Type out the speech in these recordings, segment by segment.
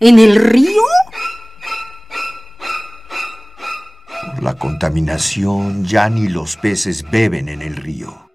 ¿En el río? Por la contaminación ya ni los peces beben en el río.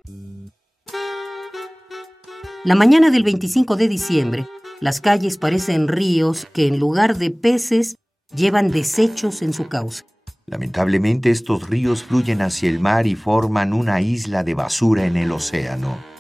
La mañana del 25 de diciembre, las calles parecen ríos que en lugar de peces llevan desechos en su cauce. Lamentablemente estos ríos fluyen hacia el mar y forman una isla de basura en el océano.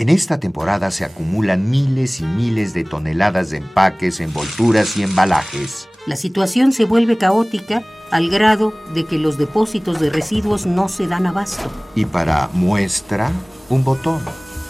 En esta temporada se acumulan miles y miles de toneladas de empaques, envolturas y embalajes. La situación se vuelve caótica al grado de que los depósitos de residuos no se dan abasto. Y para muestra, un botón.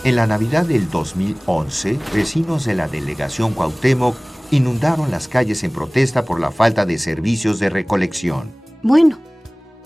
En la Navidad del 2011, vecinos de la delegación Cuauhtémoc inundaron las calles en protesta por la falta de servicios de recolección. Bueno,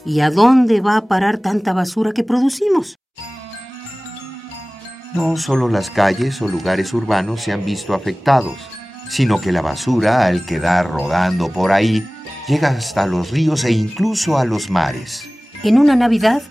¿y a dónde va a parar tanta basura que producimos? No solo las calles o lugares urbanos se han visto afectados, sino que la basura, al quedar rodando por ahí, llega hasta los ríos e incluso a los mares. En una Navidad,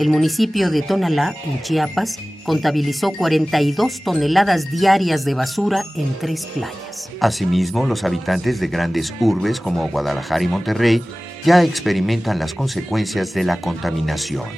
el municipio de Tonalá, en Chiapas, contabilizó 42 toneladas diarias de basura en tres playas. Asimismo, los habitantes de grandes urbes como Guadalajara y Monterrey ya experimentan las consecuencias de la contaminación.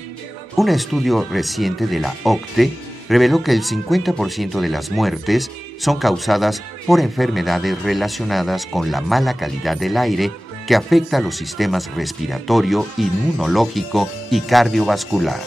Un estudio reciente de la OCTE reveló que el 50% de las muertes son causadas por enfermedades relacionadas con la mala calidad del aire que afecta a los sistemas respiratorio, inmunológico y cardiovascular.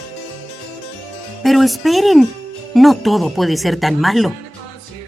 Pero esperen, no todo puede ser tan malo.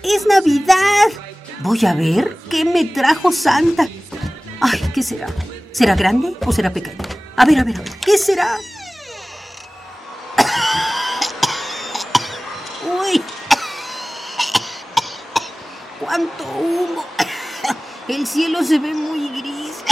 ¡Es Navidad! Voy a ver qué me trajo Santa. Ay, ¿qué será? ¿Será grande o será pequeño? A ver, a ver, a ver. ¿Qué será? ¡Cuánto humo! El cielo se ve muy gris.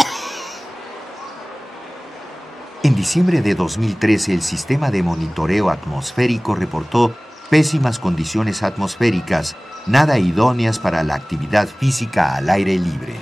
En diciembre de 2013, el sistema de monitoreo atmosférico reportó pésimas condiciones atmosféricas, nada idóneas para la actividad física al aire libre.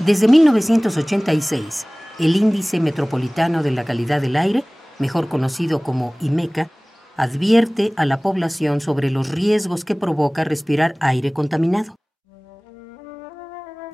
Desde 1986, el Índice Metropolitano de la Calidad del Aire, mejor conocido como IMECA, advierte a la población sobre los riesgos que provoca respirar aire contaminado.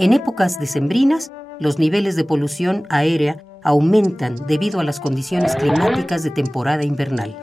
En épocas decembrinas, los niveles de polución aérea aumentan debido a las condiciones climáticas de temporada invernal.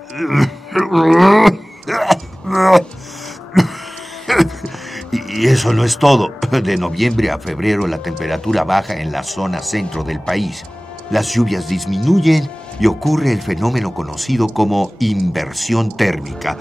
Y eso no es todo. De noviembre a febrero la temperatura baja en la zona centro del país. Las lluvias disminuyen y ocurre el fenómeno conocido como inversión térmica.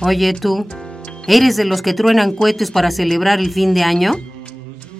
Oye tú, ¿eres de los que truenan cohetes para celebrar el fin de año?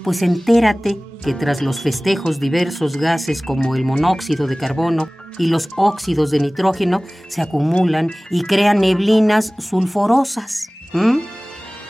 Pues entérate que tras los festejos diversos gases como el monóxido de carbono y los óxidos de nitrógeno se acumulan y crean neblinas sulfurosas.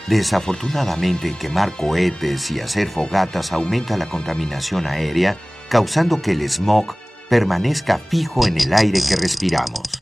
Desafortunadamente, quemar cohetes y hacer fogatas aumenta la contaminación aérea, causando que el smog permanezca fijo en el aire que respiramos.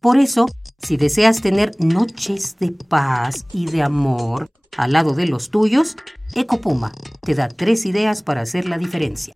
Por eso, si deseas tener noches de paz y de amor al lado de los tuyos, Ecopuma te da tres ideas para hacer la diferencia.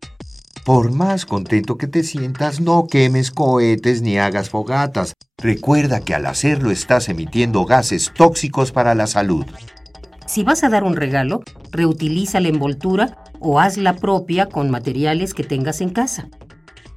Por más contento que te sientas, no quemes cohetes ni hagas fogatas. Recuerda que al hacerlo estás emitiendo gases tóxicos para la salud. Si vas a dar un regalo, reutiliza la envoltura o haz la propia con materiales que tengas en casa.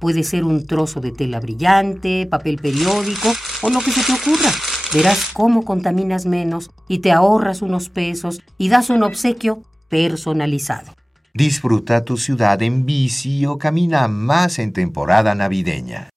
Puede ser un trozo de tela brillante, papel periódico o lo que se te ocurra. Verás cómo contaminas menos y te ahorras unos pesos y das un obsequio personalizado. Disfruta tu ciudad en bici o camina más en temporada navideña.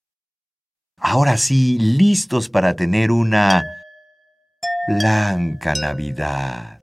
Ahora sí, listos para tener una blanca Navidad.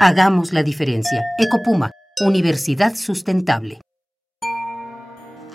Hagamos la diferencia. Ecopuma, Universidad Sustentable.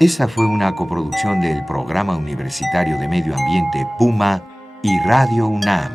Esa fue una coproducción del Programa Universitario de Medio Ambiente Puma y Radio UNAM.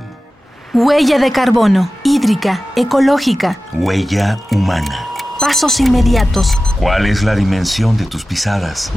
Huella de carbono, hídrica, ecológica. Huella humana. Pasos inmediatos. ¿Cuál es la dimensión de tus pisadas?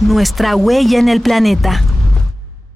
Nuestra huella en el planeta.